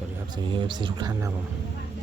สวัสดีครับสวัสดีเอฟซีทุกท่านนะผม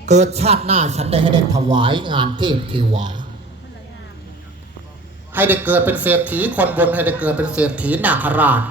เกิดชาติหน้าฉันได้ให้ได้ถวายงานเทพเทวาให้ได้เกิดเป็นเศรษฐีคนบนให้ได้เกิดเป็นเศรษฐีนาคราช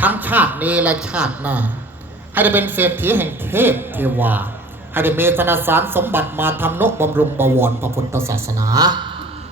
ทั้งชาตินี้และชาติหน้า ให้ได้เป็นเศรษฐีแห่งเทพเทวา ให้ได้มีธนสารสมบัติมาทำนกบำรุงบวรพระพุทธศาสนา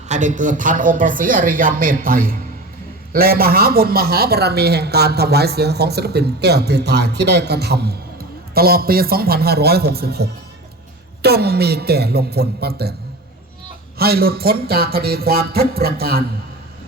ให้ได้เกิดทันองค์พระศรีอริยเมตไตรและมหาบุญมหาบารมีแห่งการถวายเสียงของศิลปินแก้วเพทายที่ได้กระทำ ตลอดปี 2566 จงมีแก่ลงพลป้าแตนให้หลุดพ้นจากคดีความทุกประการ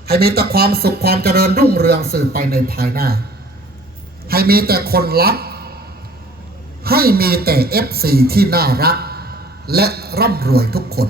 ให้มีแต่ความสุขความเจริญรุ่งเรืองสืบไปในภายหน้า ให้มีแต่คนรัก ให้มีแต่ FC ที่น่ารัก และร่ำรวยทุกคน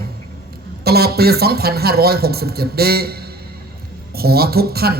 ตลอดปี 2567 นี้ ขอทุกท่าน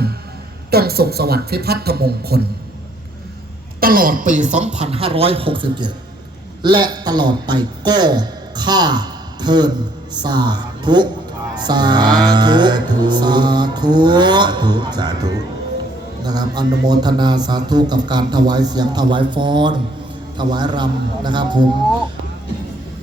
จงสุขสวัสดิ์พิพัฒนมงคล ตลอดปี 2567 และตลอดไปก็ข้าเทินสาธุสาธุสาธุสาธุสาธุนะครับอนุโมทนาสาธุกับการถวายเสียงถวายฟ้อน ถวายรำนะครับผม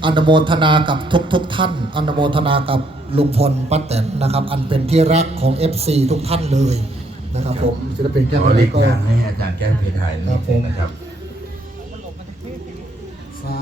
อนุโมทนากับทุกทุกๆท่านอนุโมทนากับลุงพลป้าแตนนะครับ อันเป็นที่รักของ FC ทุกท่านเลย นะครับผมศิลปินแก้วขอเพเรีชยรกก็อย่างให้อาจารย์แก้วเพทายนิดนึงนะครับ สา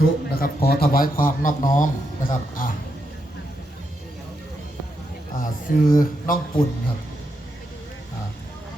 ธุนะครับขอถวายความนอบน้อมนะครับอะอ่าซื้อน้องปุ่นครับอ่า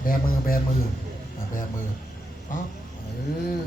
แบมือแบมืออ่าแบมือปั๊บเออ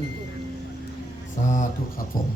สาธุครับผม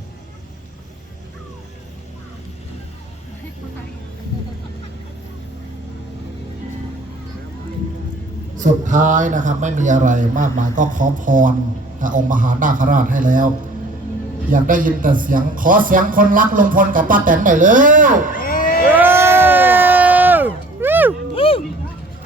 สุดท้ายนะครับไม่มีอะไรมากมายก็ขอพรนะองค์มหานาคราชให้แล้ว อยากได้ยินแต่เสียงขอเสียงคนรักลุงพลกับป้าแตนหน่อยเร็ว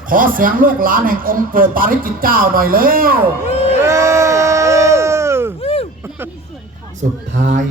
ขอเสียงลูกหลานแห่งองค์ปู่ปาริจิตเจ้าหน่อยเร็วสุดท้าย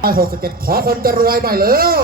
ไอ้หกสิบเจ็ดขอคนจะรวยหน่อยเร็ว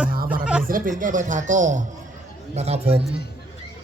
มหาบารมีศิลปินแก้ใบทาก็ นะครับผม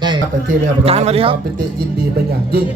ได้รับเป็นที่เรียบร้อยอาจารย์สวัสดีครับมีวามปิติยินดีเป็นอย่างยิ่ง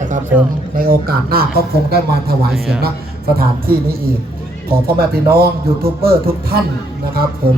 นะครับผมในโอกาสหน้าก็คงได้มาถวายเสียงณสถานที่นี้อีก ขอพ่อแม่พี่น้องยูทูบเบอร์ทุกท่านนะครับ ผม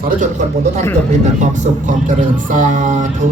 สาธุชนคนบุญทุกท่านจงมีแต่ความสุขความเจริญสาธุ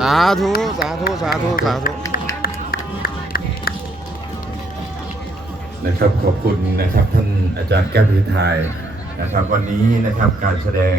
สาธุสาธุสาธุสาธุนะครับขอบคุณนะครับท่านอาจารย์แก้วเพทายนะครับ วันนี้นะครับการแสดง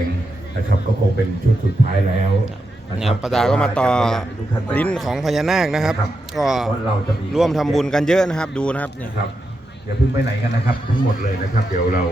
นะครับก็คงเป็นชุดสุดท้ายแล้วนะเนี่คยรับประดาก็มาต่ออยากให้ทุกท่านไปลิ้นของพญานาคนะครับครับก็เพราะเราจะมีร่วมทำบุญกันเยอะนะครับดูนะครับเนี่ยนะครับอย่าเพิ่งไปไหนกันนะครับ ทั้งหมดเลยนะครับ เดี๋ยวเรา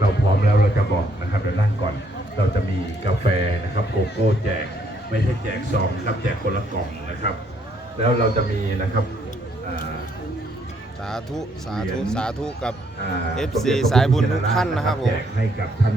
เราพร้อมแล้วเราจะบอกนะครับเดี๋ยวนั่งก่อน เราจะมีกาแฟนะครับโกโก้แจก ไม่ใช่แจกซองนะครับแจกคนละกล่องนะครับ แล้วเราจะมีนะครับอ่าสาธุสาธุสาธุกับอ่า FC สมเด็จพระสายบุญทุกท่านนะครับผมแจกให้กับท่าน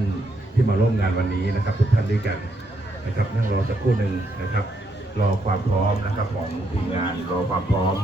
ที่มาร่วมงานวันนี้นะครับ ทุกท่านด้วยกันนะครับนั่งรอสักครู่หนึ่งนะครับ รอความพร้อมนะครับของทีมงานรอความพร้อม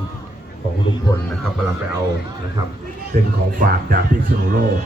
ของลุงพลนะครับกำลังไปเอานะครับเป็นของฝากจากพิษณุโลก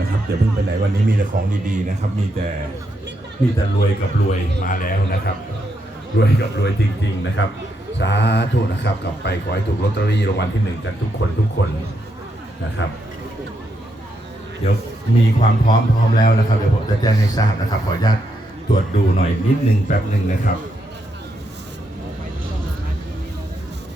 นะครับอย่าเพิ่งไปไหนวันนี้มีแต่ของดีๆนะครับ มีแต่มีแต่รวยกับรวยมาแล้วนะครับ รวยกับรวยจริง ๆนะครับสาธุนะครับกลับไปขอให้ถูกลอตเตอรี่รางวัลที่หนึ่งกันทุกคนทุกคนนะครับ เดี๋ยวมีความพร้อมพร้อมแล้วนะครับ เดี๋ยวผมจะแจ้งให้ทราบนะครับ ขออนุญาตตรวจดูหน่อยนิดนึงแป๊บหนึ่งนะครับ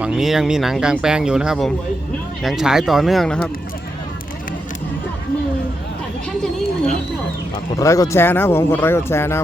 ฝั่งนี้ยังมีหนังกลางแปลงอยู่นะครับผม ยังฉายต่อเนื่องนะครับจับมือก่อนที่ท่านจะไม่มือให้โปรดฝากกดไลค์กดแชร์นะครับผม กดไลค์กดแชร์นะ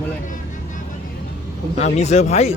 ครับผมอ่ามีเซอร์ไพรส์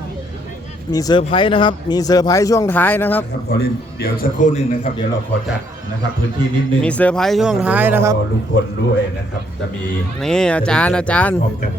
มีเซอร์ไพรส์นะครับ มีเซอร์ไพรส์ช่วงท้ายนะครับครับขอเรียนเดี๋ยวสักครู่หนึ่งนะครับ เดี๋ยวเราขอจัดนะครับพื้นที่นิดนึงมีเซอร์ไพรส์ช่วงท้ายนะครับเดี๋วอลุงพลด้วยนะครับ จะมีนี่อาจารย์อาจารย์พร้อมกัน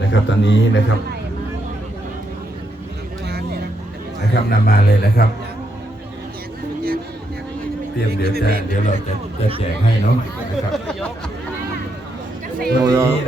นะครับ ตอนนี้นะครับนะครับนำมาเลยนะครับ เตรียมเดี๋ยวจะเดี๋ยวเราจะจะแจกให้เนาะนะครับเรา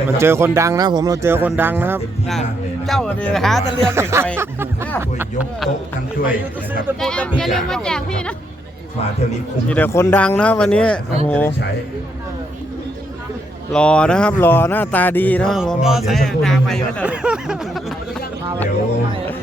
เราเจอคนดังนะครับผมเราเจอคนดังนะครับเจ้าเนี่ยหาจะเรียกเด็กไป ช่วยยกโต๊ะทั้งช่วยนะครับอย่าลืมมาแจกพี่นะ มาเที่ยวนี้คุ้มมีแต่คนดังนะครับวันนี้โอ้โห จะได้ใช้ หล่อนะครับหล่อหน้าตาดีนะครับผมรอใส่ตาไปไว้เลยเดี๋ยว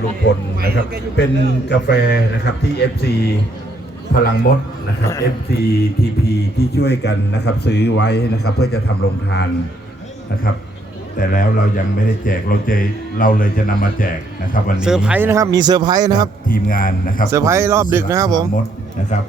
ลุงพลนะครับ เป็นกาแฟนะครับที่ FC พลังมดนะครับ FC TP ที่ช่วยกันนะครับ ซื้อไว้นะครับ เพื่อจะทำโรงทานนะครับ แต่แล้วเรายังไม่ได้แจกเราจะเราเลยจะนำมาแจกนะครับ วันนี้เซอร์ไพรส์นะครับมีเซอร์ไพรส์นะครับทีมงานนะครับเซอร์ไพรส์รอบดึกนะครับผมพลังมดนะครับ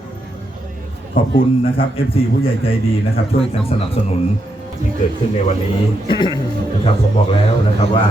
ขอบคุณนะครับ FC ผู้ใหญ่ใจดีนะครับ ช่วยกันสนับสนุน ที่เกิดขึ้นในวันนี้นะครับผมบอกแล้วนะครับว่า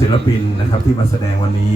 ศิลปินนะครับที่มาแสดงวันนี้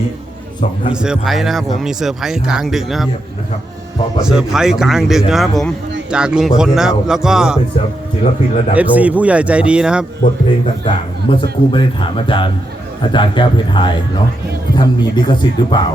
สองท่านมีเซอร์ไพรส์นะครับผมมีเซอร์ไพรส์กลางดึกนะครับนะครับพาะปะทศเซอร์ไพรส์กลางดึกนะครับผมจากลุงพลนะครับ แล้วก็ถือว่าเป็นศิลปินระดับโลก FC ผู้ใหญ่ใจดีนะครับ บทเพลงต่างๆ เมื่อสักครู่ไม่ได้ถามอาจารย์ อาจารย์แก้วเพทายเนาะท่านมีลิขสิทธิ์หรือเปล่า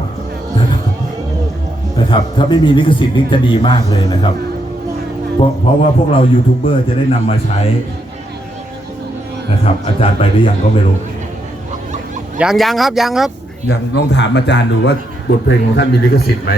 นะครับ ถ้าไม่มีลิขสิทธิ์นี่จะดีมากเลยนะครับ เพราะเพราะว่าพวกเรายูทูบเบอร์จะได้นำมาใช้ นะครับ อาจารย์ไปหรือยังก็ไม่รู้ ยังยังครับยังครับ ยังลองถามอาจารย์ดูว่าบทเพลงของท่านมีลิขสิทธิ์ไหม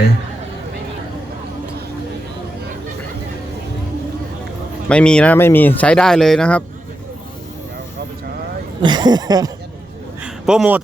ไม่มีนะไม่มีใช้ได้เลยนะครับ โปรโมท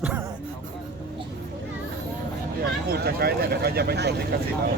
พูดจะใช้เนี่ยเดี๋ยวเขาจะไปกดลิขสิทธิ์เอา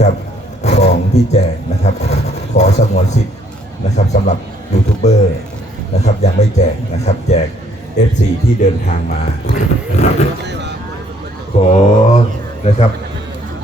ครับ ของที่แจกนะครับ ขอสงวนสิทธิ์นะครับสำหรับยูทูบเบอร์นะครับยังไม่แจกนะครับ แจก F4 ที่เดินทางมานะครับขอนะครับ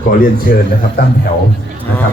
ขอเรียนเชิญนะครับ ตั้งแถวนะครับ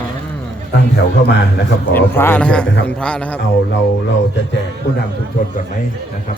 ตั้งแถวเข้ามานะครับขอเป็นพระขอเยนะเชิฮะญนะครับ เป็นพระนะครับ เอาเราเราจะแจกผู้นำชุมชนก่อนไหมนะครับ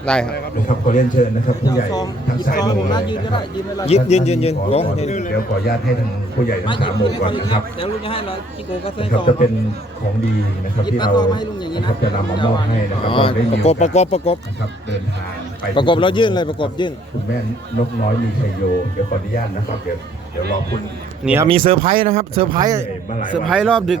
ได้ครับ นะครับขอเรียนเชิญนะครับผู้ใหญ่ทั้งสายหมู่เลยนะครับยืนยืนยืนยืนขอโอ้ขอเดี๋ยวขออนุญาตให้ทางผู้ใหญ่ทั้งสามหมู่ก่อนนะครับเดี๋ยวลุงจะให้เราพี่โกก็เส้นนะครับซอง จะเป็นของดีนะครับที่เราหยิบปากกามาให้ลุงอย่างนี้นะนะครับจะนำมามอบให้นะครับอ๋อเราได้ปมีระกโอบประกกาบประกบ นะครับเดินทางไปประกบแล้วยื่นเลยประกบยื่น คุณแม่นกน้อยมีชัยโยเดี๋ยวขออนุญาตนะครับเดี๋ยวเดี๋ยวรอคุณนี่ครับมีเซอร์ไพรส์นะครับเซอร์ไพรส์เซอร์ไพรส์รอบดึก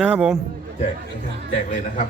นะครับผม แจกนะครับแจกเลยนะครับ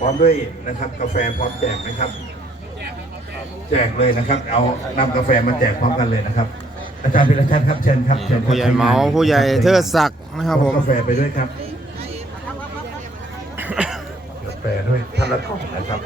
พร้อมด้วยนะครับกาแฟพร้อมแจกนะครับ แจกเลยนะครับ เอานำกาแฟมาแจกพร้อมกันเลยนะครับ อาจารย์พิรชัดครับเชิญครับเชิญครับผู้ใหญ่เหมาผู้ใหญ่เทิดศักดิ์นะครับผมกาแฟไปด้วยครับกาแฟด้วยท่านละกล่องนะครับ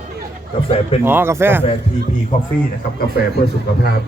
กาแฟเป็นอ๋อกาแฟกาแฟ TP Coffee นะครับ กาแฟเพื่อสุขภาพ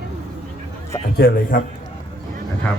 เชิญเลยครับนะครับ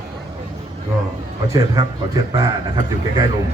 ก็ขอเชิญครับขอเชิญป้านะครับ อยู่ใกล้ๆลุง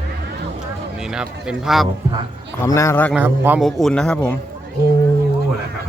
นี่นะครับเป็นภาพของพระความน่ารักนะครับ ความอบอุ่นนะครับผม โอ้นะครับ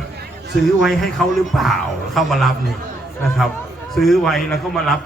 ซื้อไว้ให้เขาหรือเปล่าเข้ามารับนี่นะครับ ซื้อไว้แล้วก็มารับ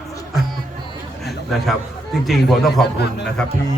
นะครับ จริงๆผมต้องขอบคุณนะครับที่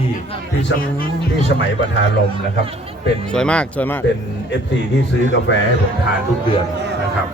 ที่สมที่สมัยประธานลมนะครับ เป็นสวยมากสวยมากเป็น FC ที่ซื้อกาแฟให้ผมทานทุกเดือนนะครับ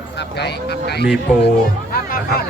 มีโปรนะครับ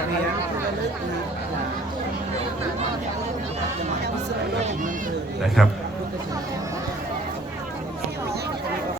นะครับ